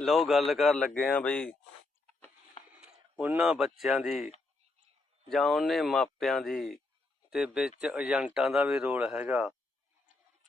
ਲਓ ਗੱਲ ਕਰ ਲੱਗੇ ਆ ਬਈ। ਉਹਨਾਂ ਬੱਚਿਆਂ ਦੀ ਜਾਂ ਉਹਨੇ ਮਾਪਿਆਂ ਦੀ ਤੇ ਵਿੱਚ ਏਜੰਟਾਂ ਦਾ ਵੀ ਰੋਲ ਹੈਗਾ।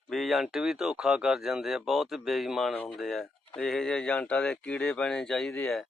ਵੀ ਏਜੰਟ ਵੀ ਧੋਖਾ ਕਰ ਜਾਂਦੇ ਆ, ਬਹੁਤ ਬੇਈਮਾਨ ਹੁੰਦੇ ਆ। ਇਹੋ ਜਿਹੇ ਏਜੰਟਾਂ ਦੇ ਕੀੜੇ ਪੈਣੇ ਚਾਹੀਦੇ ਆ।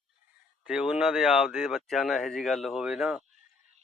ਤੇ ਉਹਨਾਂ ਦੇ ਆਪਦੇ ਬੱਚਿਆਂ ਨਾਲ ਇਹੋ ਜਿਹੀ ਗੱਲ ਹੋਵੇ ਨਾ,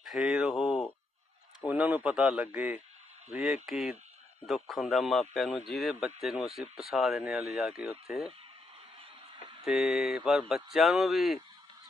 ਫੇਰ ਉਹ ਉਹਨਾਂ ਨੂੰ ਪਤਾ ਲੱਗੇ ਵੀ ਇਹ ਕੀ ਦੁੱਖ ਹੁੰਦਾ ਮਾਪਿਆਂ ਨੂੰ, ਜਿਹਦੇ ਬੱਚੇ ਨੂੰ ਅਸੀਂ ਫਸਾ ਦਿੰਦੇ ਆ ਲਿਜਾ ਕੇ ਉੱਥੇ। ਤੇ ਪਰ ਬੱਚਿਆਂ ਨੂੰ ਵੀ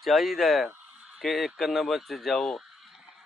ਚਾਹੀਦਾ ਹੈ ਕਿ ਇੱਕ ਨੰਬਰ 'ਚ ਜਾਓ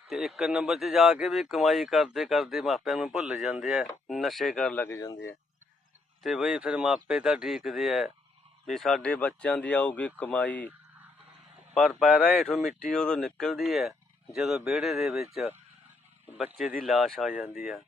ਤੇ ਇੱਕ ਨੰਬਰ 'ਚ ਜਾ ਕੇ ਵੀ ਕਮਾਈ ਕਰਦੇ ਕਰਦੇ ਮਾਪਿਆਂ ਨੂੰ ਭੁੱਲ ਜਾਂਦੇ ਆ, ਨਸ਼ੇ ਕਰਨ ਲੱਗ ਜਾਂਦੇ ਆ। ਤੇ ਬਈ ਫਿਰ ਮਾਪੇ ਤਾਂ ਢੀਕਦੇ ਆ ਵੀ ਸਾਡੇ ਬੱਚਿਆਂ ਦੀ ਆਊਗੀ ਕਮਾਈ। ਪਰ ਪੈਰਾਂ ਹੇਠੋਂ ਮਿੱਟੀ ਉਦੋਂ ਨਿਕਲਦੀ ਹੈ ਜਦੋਂ ਵਿਹੜੇ ਦੇ ਵਿੱਚ ਬੱਚੇ ਦੀ ਲਾਸ਼ ਆ ਜਾਂਦੀ ਹੈ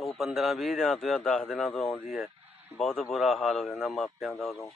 ਉਹ 15 20 ਦਿਨਾਂ ਤੋਂ ਜਾਂ 10 ਦਿਨਾਂ ਤੋਂ ਆਉਂਦੀ ਹੈ। ਬਹੁਤ ਬੁਰਾ ਹਾਲ ਹੋ ਜਾਂਦਾ ਮਾਪਿਆਂ ਦਾ ਉਦੋਂ।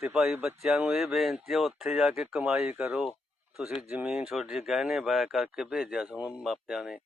ਤੇ ਭਾਈ ਬੱਚਿਆਂ ਨੂੰ ਇਹ ਬੇਨਤੀ ਹੈ ਉੱਥੇ ਜਾ ਕੇ ਕਮਾਈ ਕਰੋ। ਤੁਸੀਂ ਜ਼ਮੀਨ ਛੋਟੀ ਗਹਿਣੇ ਬਾਇਆ ਕਰਕੇ ਭੇਜਿਆ ਤੁਹਾਨੂੰ ਮਾਪਿਆਂ ਨੇ।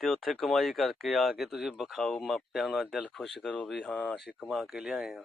ਤੇ ਉੱਥੇ ਕਮਾਈ ਕਰਕੇ ਆ ਕੇ ਤੁਸੀਂ ਵਿਖਾਓ, ਮਾਪਿਆਂ ਦਾ ਦਿਲ ਖੁਸ਼ ਕਰੋ ਵੀ ਹਾਂ, ਅਸੀਂ ਕਮਾ ਕੇ ਲਿਆਏ ਆ।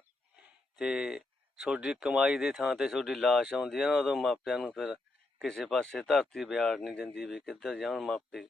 ਤੇ ਤੁਹਾਡੀ ਕਮਾਈ ਦੀ ਥਾਂ ਤੇ ਤੁਹਾਡੀ ਲਾਸ਼ ਆਉਂਦੀ ਹੈ ਨਾ, ਉਦੋਂ ਮਾਪਿਆਂ ਨੂੰ ਫਿਰ ਕਿਸੇ ਪਾਸੇ ਧਰਤੀ ਬਿਆੜ ਨਹੀਂ ਦਿੰਦੀ ਵੀ ਕਿੱਧਰ ਜਾਣ ਮਾਪੇ।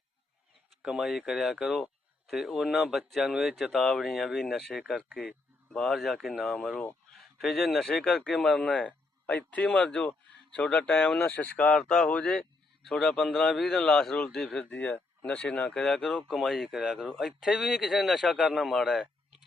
ਕਮਾਈ ਕਰਿਆ ਕਰੋ ਤੇ ਉਹਨਾਂ ਬੱਚਿਆਂ ਨੂੰ ਇਹ ਚੇਤਾਵਨੀ ਆ ਵੀ ਨਸ਼ੇ ਕਰਕੇ ਬਾਹਰ ਜਾ ਕੇ ਨਾ ਮਰੋ। ਫਿਰ ਜੇ ਨਸ਼ੇ ਕਰਕੇ ਮਰਨਾ ਹੈ ਇੱਥੇ ਹੀ ਮਰ ਜਾਓ। ਤੁਹਾਡਾ ਟਾਈਮ ਨਾ ਸੰਸਕਾਰਤਾ ਹੋ ਜੇ, ਤੁਹਾਡਾ 15 20 ਦਿਨ ਲਾਸ਼ ਰੁਲਦੀ ਫਿਰਦੀ ਹੈ। ਨਸ਼ੇ ਨਾ ਕਰਿਆ ਕਰੋ, ਕਮਾਈ ਕਰਿਆ ਕਰੋ। ਇੱਥੇ ਵੀ ਨਹੀਂ ਕਿਸੇ ਨੇ ਨਸ਼ਾ ਕਰਨਾ ਮਾੜਾ ਹੈ,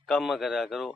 ਕੰਮ ਕਰਿਆ ਕਰੋ।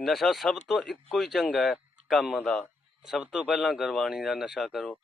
ਨਸ਼ਾ ਸਭ ਤੋਂ ਇੱਕੋ ਹੀ ਚੰਗਾ ਹੈ, ਕੰਮ ਦਾ। ਸਭ ਤੋਂ ਪਹਿਲਾਂ ਗੁਰਬਾਣੀ ਦਾ ਨਸ਼ਾ ਕਰੋ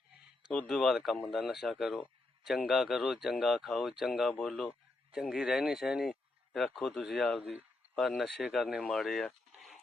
ਉਸ ਤੋਂ ਬਾਅਦ ਕੰਮ ਦਾ ਨਸ਼ਾ ਕਰੋ। ਚੰਗਾ ਕਰੋ, ਚੰਗਾ ਖਾਓ, ਚੰਗਾ ਬੋਲੋ। ਚੰਗੀ ਰਹਿਣੀ ਸਹਿਣੀ ਰੱਖੋ ਤੁਸੀਂ ਆਪਦੀ, ਪਰ ਨਸ਼ੇ ਕਰਨੇ ਮਾੜੇ ਆ।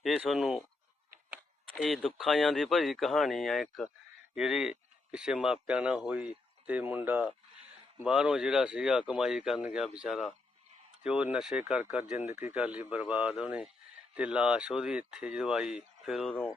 ਇਹ ਤੁਹਾਨੂੰ ਇਹ ਦੁੱਖਾਂ ਆਂ ਦੀ ਭਰੀ ਕਹਾਣੀ ਆ ਇੱਕ, ਜਿਹੜੀ ਕਿਸੇ ਮਾਪਿਆਂ ਨਾਲ ਹੋਈ ਤੇ ਮੁੰਡਾ ਬਾਹਰੋਂ ਜਿਹੜਾ ਸੀਗਾ ਕਮਾਈ ਕਰਨ ਗਿਆ ਵਿਚਾਰਾ ਤੇ ਉਹ ਨਸ਼ੇ ਕਰ ਕਰ ਜ਼ਿੰਦਗੀ ਕਰ ਲਈ ਬਰਬਾਦ ਉਹਨੇ ਤੇ ਲਾਸ਼ ਉਹਦੀ ਇੱਥੇ ਜਦੋਂ ਆਈ, ਫਿਰ ਉਦੋਂ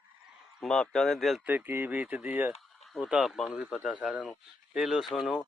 ਮਾਪਿਆਂ ਦੇ ਦਿਲ ਤੇ ਕੀ ਬੀਤਦੀ ਹੈ ਉਹ ਤਾਂ ਆਪਾਂ ਨੂੰ ਵੀ ਪਤਾ ਸਾਰਿਆਂ ਨੂੰ। ਇਹ ਲੋ ਸੁਣੋ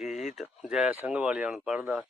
ਗੀਤ ਜੈ ਸਿੰਘ ਵਾਲਿਆਂ ਨੂੰ ਪੜਦਾ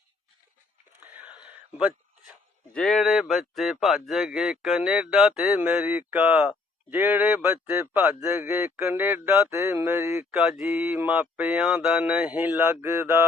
ਜਿਹੜੇ ਬੱਚੇ ਭੱਜ ਗਏ ਕੈਨੇਡਾ ਤੇ ਅਮਰੀਕਾ ਜਿਹੜੇ ਬੱਚੇ ਭੱਜ ਗਏ ਕੈਨੇਡਾ ਤੇ ਅਮਰੀਕਾ, ਜੀ ਮਾਪਿਆਂ ਦਾ ਨਹੀਂ ਲੱਗਦਾ।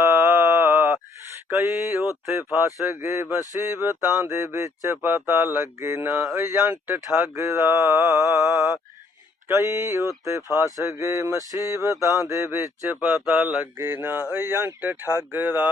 ਕਈ ਉੱਥੇ ਫਸ ਗਏ, ਮੁਸੀਬਤਾਂ ਦੇ ਵਿੱਚ ਪਤਾ ਲੱਗੇ ਨਾ ਏਜੰਟ ਠੱਗਦਾ। ਕਈ ਉੱਤੇ ਫਸ ਗਏ, ਮੁਸੀਬਤਾਂ ਦੇ ਵਿੱਚ ਪਤਾ ਲੱਗੇ ਨਾ ਏਜੰਟ ਠੱਗਦਾ।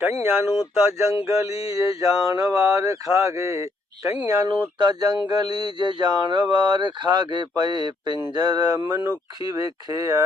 ਕਈਆਂ ਨੂੰ ਤਾਂ ਜੰਗਲੀ ਜਾਨਵਰ ਖਾ ਗਏ ਕਈਆਂ ਨੂੰ ਤਾਂ ਜੰਗਲੀ ਜੇ ਜਾਨਵਰ ਖਾਗੇ ਪਏ ਪਿੰਜਰ ਮਨੁੱਖੀ ਵੇਖਿਆ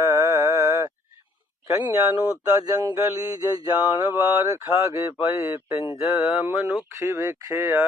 ਕਈਆਂ ਨੂੰ ਤਾਂ ਜੰਗਲੀ ਜੇ ਜਾਨਵਰ ਖਾਗੇ ਪਏ ਪਿੰਜਰ ਮਨੁੱਖੀ ਵੇਖਿਆ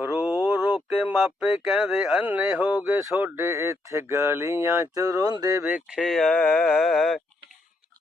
ਰੋ ਰੋ ਕੇ ਮਾਪੇ ਕਹਿੰਦੇ ਅੰਨੇ ਹੋ ਗਏ ਛੋਡੇ ਇੱਥੇ ਗਲੀਆਂ ਚ ਰੋਂਦੇ ਵੇਖਿਆ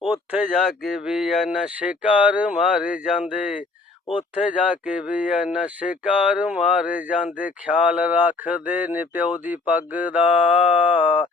ਉੱਥੇ ਜਾ ਕੇ ਵੀ ਆ ਨਸ਼ੇ ਕਾਰ ਮਾਰੇ ਜਾਂਦੇ। ਉੱਥੇ ਜਾ ਕੇ ਵੀ ਆ ਨਸ਼ੇ ਕਾਰ ਮਾਰੇ ਜਾਂਦੇ, ਖਿਆਲ ਰੱਖਦੇ ਨੇ ਪਿਓ ਦੀ ਪੱਗ ਦਾ।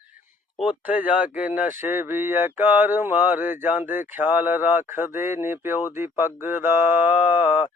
ਉੱਥੇ ਜਾ ਕੇ ਨਸ਼ੇ ਵੀ ਐ ਕਾਰ ਮਾਰੇ ਜਾਂਦੇ, ਖਿਆਲ ਰੱਖਦੇ ਨੇ ਪਿਓ ਦੀ ਪੱਗ ਦਾ।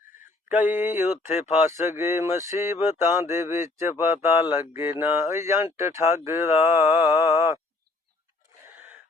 ਕਈ ਉੱਥੇ ਫਸ ਗਏ, ਮੁਸੀਬਤਾਂ ਦੇ ਵਿੱਚ ਪਤਾ ਲੱਗੇ ਨਾ ਏਜੰਟ ਠੱਗਦਾ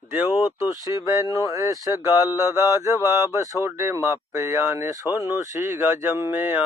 ਦਿਓ ਤੁਸੀਂ ਮੈਨੂੰ ਇਸ ਗੱਲ ਦਾ ਜਵਾਬ। ਤੁਹਾਡੇ ਮਾਪਿਆਂ ਨੇ ਸੋਨੂੰ ਸੀਗਾ ਜੰਮਿਆ।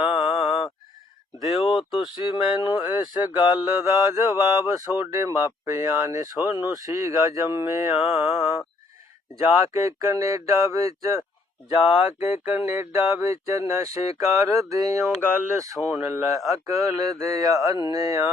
ਦਿਓ ਤੁਸੀਂ ਮੈਨੂੰ ਇਸ ਗੱਲ ਦਾ ਜਵਾਬ। ਤੁਹਾਡੇ ਮਾਪਿਆਂ ਨੇ ਸੋਨੂੰ ਸੀਗਾ ਜੰਮਿਆ। ਜਾ ਕੇ ਕੈਨੇਡਾ ਵਿੱਚ, ਜਾ ਕੇ ਕੈਨੇਡਾ ਵਿੱਚ ਨਸ਼ੇ ਕਰ ਦਿਓ ਗੱਲ ਸੁਣ ਲੈ ਅਕਲ ਦੇ ਅੰਨਿਆ।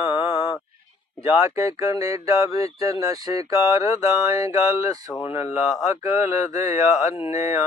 ਜਾ ਕੇ ਕੈਨੇਡਾ ਵਿੱਚ ਨਸ਼ੇ ਕਰਦਾ ਏ ਗੱਲ ਸੁਣ ਲਾ ਅਕਲ ਦੇ ਅੰਨਿਆ।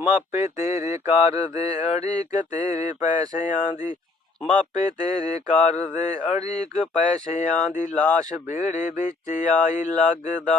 ਮਾਪੇ ਤੇਰੇ ਕਰਦੇ ਅੜੀਕ ਤੇਰੇ ਪੈਸਿਆਂ ਦੀ, ਮਾਪੇ ਤੇਰੇ ਕਰਦੇ ਅੜੀਕ ਪੈਸਿਆਂ ਦੀ ਲਾਸ਼ ਬੇੜੇ ਵਿੱਚ ਆਈ ਲੱਗਦਾ।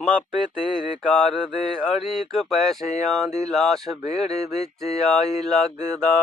ਮਾਪੇ ਤੇਰੇ ਕਰਦੇ ਅੜੀਕ ਪੈਸਿਆਂ ਦੀ ਲਾਸ਼ ਬੇੜੇ ਵਿੱਚ ਆਈ ਲੱਗਦਾ।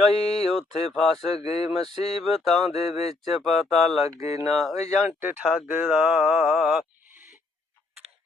ਕਈ ਉੱਥੇ ਫਸ ਗਏ ਮੁਸੀਬਤਾਂ ਦੇ ਵਿੱਚ ਪਤਾ ਲੱਗੇ ਨਾ ਏਜੰਟ ਠੱਗਦਾ।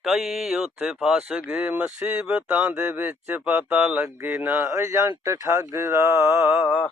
ਕਈ ਉੱਥੇ ਫਸ ਗਏ ਮੁਸੀਬਤਾਂ ਦੇ ਵਿੱਚ ਪਤਾ ਲੱਗੇ ਨਾ ਏਜੰਟ ਠੱਗਦਾ।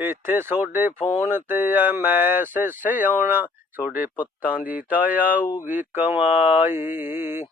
ਇੱਥੇ ਤੁਹਾਡੇ ਫੋਨ ਤੇ ਐ ਮੈਸੇਜ ਆਉਣਾ ਤੁਹਾਡੇ ਪੁੱਤਾਂ ਦੀ ਤਾਂ ਆਊਗੀ ਕਮਾਈ।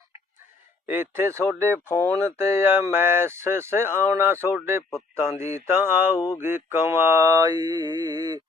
ਇੱਥੇ ਤੁਹਾਡੇ ਫੋਨ ਤੇ ਐ ਮੈਸੇਜ ਆਉਣਾ ਤੁਹਾਡੇ ਪੁੱਤਾਂ ਦੀ ਤਾਂ ਆਊਗੀ ਕਮਾਈ।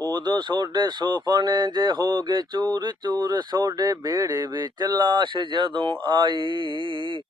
ਉਦੋਂ ਤੁਹਾਡੇ ਸੁਪਨੇ ਜੇ ਹੋ ਗਏ ਚੂਰ ਚੂਰ ਤੁਹਾਡੇ ਵਿਹੜੇ ਵਿੱਚ ਲਾਸ਼ ਜਦੋਂ ਆਈ।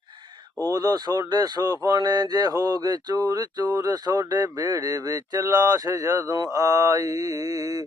ਉਦੋਂ ਤੁਹਾਡੇ ਸੁਪਨੇ ਜੇ ਹੋ ਗਏ ਚੂਰ ਚੂਰ ਤੁਹਾਡੇ ਬੇੜੇ ਵਿੱਚ ਲਾਸ਼ ਜਦੋਂ ਆਈ।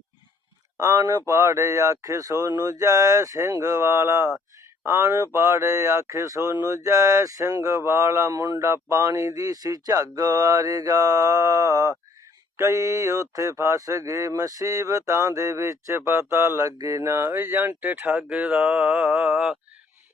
ਅਨਪੜ੍ਹ ਆਖੇ ਸੋਨੂੰ ਜੈ ਸਿੰਘ ਵਾਲਾ ਅਨਪੜ੍ਹ ਆਖੇ ਸੋਨੂੰ ਜੈ ਸਿੰਘ ਵਾਲਾ ਮੁੰਡਾ ਪਾਣੀ ਦੀ ਸੀ ਝੱਗ ਵਰਗਾ ਕਈ ਉੱਥੇ ਫਸ ਗਏ, ਮੁਸੀਬਤਾਂ ਦੇ ਵਿੱਚ ਪਤਾ ਲੱਗੇ ਨਾ ਏਜੰਟ ਠੱਗ ਦਾ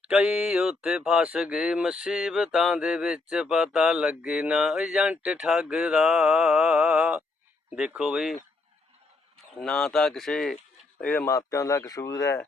ਕਈ ਉੱਥੇ ਫਸ ਗਏ, ਮੁਸੀਬਤਾਂ ਦੇ ਵਿੱਚ ਪਤਾ ਲੱਗੇ ਨਾ ਏਜੰਟ ਠੱਗ ਦਾ ਦੇਖੋ ਬਈ, ਨਾ ਤਾਂ ਕਿਸੇ ਇਹ ਮਾਪਿਆਂ ਦਾ ਕਸੂਰ ਹੈ।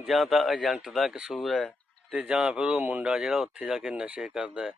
ਜਾਂ ਤਾਂ ਏਜੰਟ ਦਾ ਕਸੂਰ ਹੈ ਤੇ ਜਾਂ ਫਿਰ ਉਹ ਮੁੰਡਾ ਜਿਹੜਾ ਉੱਥੇ ਜਾ ਕੇ ਨਸ਼ੇ ਕਰਦਾ ਹੈ।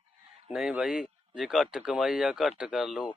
ਨਹੀਂ ਬਾਈ, ਜੇ ਘੱਟ ਕਮਾਈ ਆ ਘੱਟ ਕਰ ਲਓ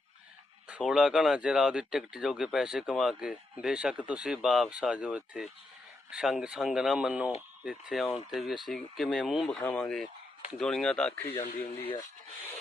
ਥੋੜਾ ਘਣਾ ਚਿਰ ਆਪਦੀ ਟਿਕਟ ਜੋਗੇ ਪੈਸੇ ਕਮਾ ਕੇ, ਬੇਸ਼ੱਕ ਤੁਸੀਂ ਵਾਪਸ ਆ ਜਾਓ ਇੱਥੇ। ਸੰਗ ਸੰਗ ਨਾ ਮੰਨੋ, ਇੱਥੇ ਆਉਣ ਤੇ ਵੀ ਅਸੀਂ ਕਿਵੇਂ ਮੂੰਹ ਵਿਖਾਵਾਂਗੇ? ਦੁਨੀਆ ਤਾਂ ਆਖੀ ਜਾਂਦੀ ਹੁੰਦੀ ਹੈ।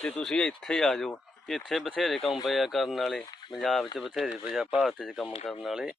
ਤੇ ਤੁਸੀਂ ਇੱਥੇ ਆ ਜਾਓ, ਇੱਥੇ ਬਥੇਰੇ ਕੰਮ ਪਿਆ ਕਰਨ ਵਾਲੇ, ਪੰਜਾਬ 'ਚ ਬਥੇਰੇ ਪਿਆ ਭਾਰਤ 'ਚ ਕੰਮ ਕਰਨ ਵਾਲੇ।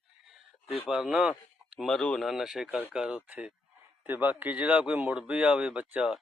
ਤੇ ਪਰ ਨਾ ਮਰੋ ਨਾ ਨਸ਼ੇ ਕਰ ਕਰ ਉੱਥੇ। ਤੇ ਬਾਕੀ ਜਿਹੜਾ ਕੋਈ ਮੁੜ ਵੀ ਆਵੇ ਬੱਚਾ,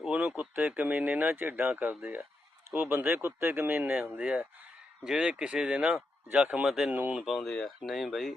ਉਹਨੂੰ ਕੁੱਤੇ ਕਮੀਨੇ ਨਾ ਝੇਡਾਂ ਕਰਦੇ ਆ। ਉਹ ਬੰਦੇ ਕੁੱਤੇ ਕਮੀਨੇ ਹੁੰਦੇ ਆ, ਜਿਹੜੇ ਕਿਸੇ ਦੇ ਨਾ ਜ਼ਖਮ ਤੇ ਨੂਨ ਪਾਉਂਦੇ ਆ। ਨਹੀਂ ਬਈ,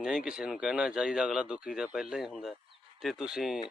ਨਹੀਂ ਕਿਸੇ ਨੂੰ ਕਹਿਣਾ ਚਾਹੀਦਾ, ਅਗਲਾ ਦੁਖੀ ਤਾਂ ਪਹਿਲਾਂ ਹੀ ਹੁੰਦਾ। ਤੇ ਤੁਸੀਂ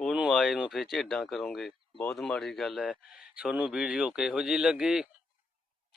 ਉਹਨੂੰ ਆਏ ਨੂੰ ਫਿਰ ਝੇਡਾਂ ਕਰੋਗੇ। ਬਹੁਤ ਮਾੜੀ ਗੱਲ ਹੈ। ਤੁਹਾਨੂੰ ਵੀਡੀਓ ਕਿਹੋ ਜੀ ਲੱਗੀ?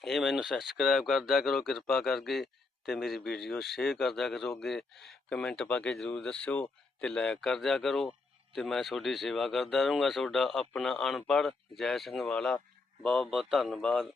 ਇਹ ਮੈਨੂੰ ਸਬਸਕ੍ਰਾਈਬ ਕਰ ਕਰੋ, ਕਿਰਪਾ ਕਰਕੇ। ਤੇ ਮੇਰੀ ਵੀਡੀਓ ਸ਼ੇਅਰ ਕਰ ਦਿਆ ਅੱਗੇ। ਕਮੈਂਟ ਪਾ ਕੇ ਜਰੂਰ ਦੱਸਿਓ ਤੇ ਲਾਈਕ ਕਰ ਦਿਆ ਕਰੋ। ਤੇ ਮੈਂ ਤੁਹਾਡੀ ਸੇਵਾ ਕਰਦਾ ਰਹੂੰਗਾ, ਤੁਹਾਡਾ ਆਪਣਾ ਅਨਪੜ੍ਹ ਜੈ ਸਿੰਘ ਵਾਲਾ। ਬਹੁਤ ਬਹੁਤ ਧੰਨਵਾਦ।